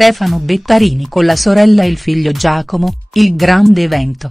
Stefano Bettarini con la sorella e il figlio Giacomo, il grande evento.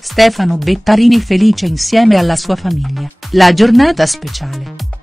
Stefano Bettarini felice insieme alla sua famiglia, la giornata speciale.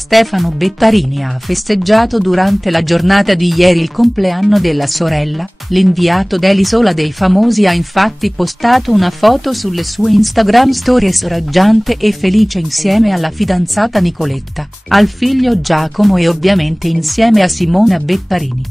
Stefano Bettarini ha festeggiato durante la giornata di ieri il compleanno della sorella, l'inviato dell'Isola dei Famosi ha infatti postato una foto sulle sue Instagram stories raggiante e felice insieme alla fidanzata Nicoletta, al figlio Giacomo e ovviamente insieme a Simona Bettarini.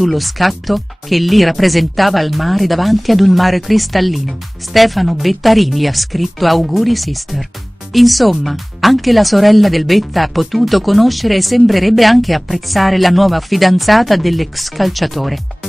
Sullo scatto, che lì rappresentava il mare davanti ad un mare cristallino, Stefano Bettarini ha scritto auguri sister. Insomma, anche la sorella del Betta ha potuto conoscere e sembrerebbe anche apprezzare la nuova fidanzata dell'ex calciatore.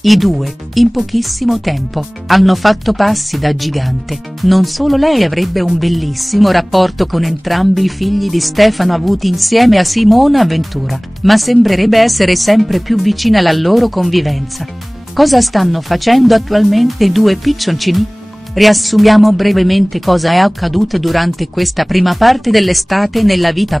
I due, in pochissimo tempo, hanno fatto passi da gigante, non solo lei avrebbe un bellissimo rapporto con entrambi i figli di Stefano avuti insieme a Simona Ventura, ma sembrerebbe essere sempre più vicina alla loro convivenza. Cosa stanno facendo attualmente i due piccioncini? Riassumiamo brevemente cosa è accaduto durante questa prima parte dell'estate nella vita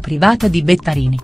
privata di Bettarini.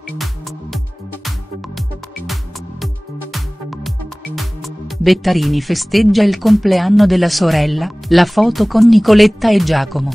Bettarini festeggia il compleanno della sorella, la foto con Nicoletta e Giacomo.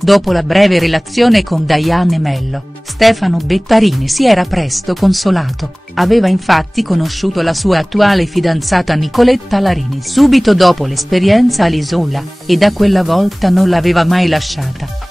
Dopo la breve relazione con Diane Mello, Stefano Bettarini si era presto consolato, aveva infatti conosciuto la sua attuale fidanzata Nicoletta Larini subito dopo l'esperienza all'Isola, e da quella volta non l'aveva mai lasciata.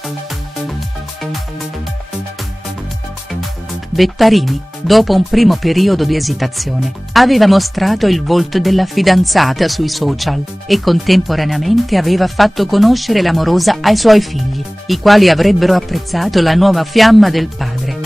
Bettarini, dopo un primo periodo di esitazione, aveva mostrato il volto della fidanzata sui social, e contemporaneamente aveva fatto conoscere l'amorosa ai suoi figli, i quali avrebbero apprezzato la nuova fiamma del padre.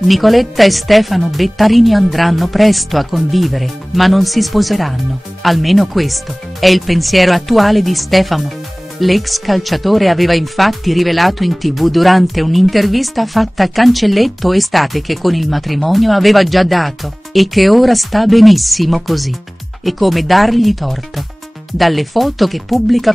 Nicoletta e Stefano Bettarini andranno presto a convivere, ma non si sposeranno, almeno questo, è il pensiero attuale di Stefano. L'ex calciatore aveva infatti rivelato in tv durante un'intervista fatta a Cancelletto Estate che con il matrimonio aveva già dato, e che ora sta benissimo così. E come dargli torto. Dalle foto che pubblica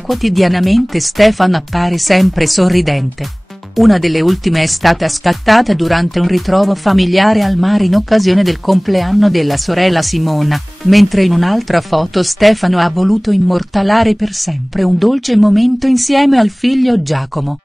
quotidianamente Stefano appare sempre sorridente. Una delle ultime è stata scattata durante un ritrovo familiare al mare in occasione del compleanno della sorella Simona, mentre in un'altra foto Stefano ha voluto immortalare per sempre un dolce momento insieme al figlio Giacomo.